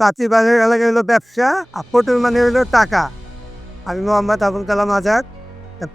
তাঁতিবাজার এলাকায় হলো ব্যবসা, আর পটল মানে হলো টাকা। আমি মোহাম্মদ আবুল কালাম আজাদ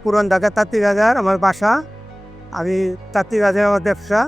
পুরান ঢাকা তাঁতি বাজার, আমার বাসা। আমি তাঁতি বাজার, আমার ব্যবসা।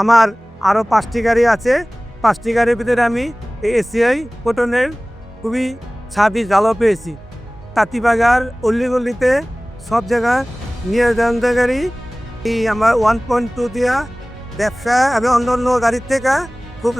আমার আরও পাঁচটি গাড়ি আছে। পাঁচটি গাড়ির ভিতরে আমি এসিআই, পটনের খুবই ছাবি জালো পেয়েছি। তাঁতিবাজার অল্লিগল্লিতে সব জায়গায় নিয়ে গাড়ি। এই আমার ওয়ান পয়েন্ট টু দিয়া ব্যবসা আমি অন্য অন্য গাড়ির থেকে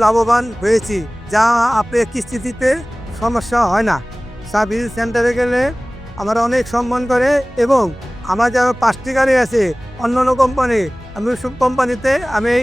লাভবান হয়েছি, যা আপনি কিস্তি দিতে সমস্যা হয় না। সার্ভিস সেন্টারে গেলে আমার অনেক সম্মান করে এবং আমার যারা পাঁচটি গাড়ি আছে অন্য অন্য কোম্পানি, আমি সব কোম্পানিতে আমি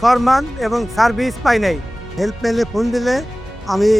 সম্মান এবং সার্ভিস পাই নাই। হেল্প পেলে ফোন দিলে আমি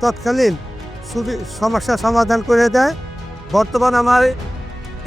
তৎকালীন সমস্যার সমাধান করে দেয়। বর্তমান আমার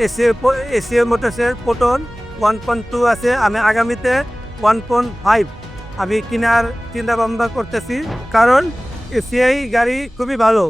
এসিও এসিও মোটরসের পটন ওয়ান পয়েন্ট টু আছে, আমি আগামীতে ওয়ান পয়েন্ট ফাইভ আমি কেনার চিন্তা ভাবনা করতেছি, কারণ এসিআই গাড়ি খুবই ভালো।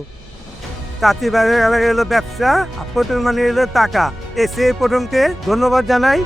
তাঁতি বাইরে এলো ব্যবসা প্রথম মানে হলো টাকা। এসিআই প্রথমকে ধন্যবাদ জানাই।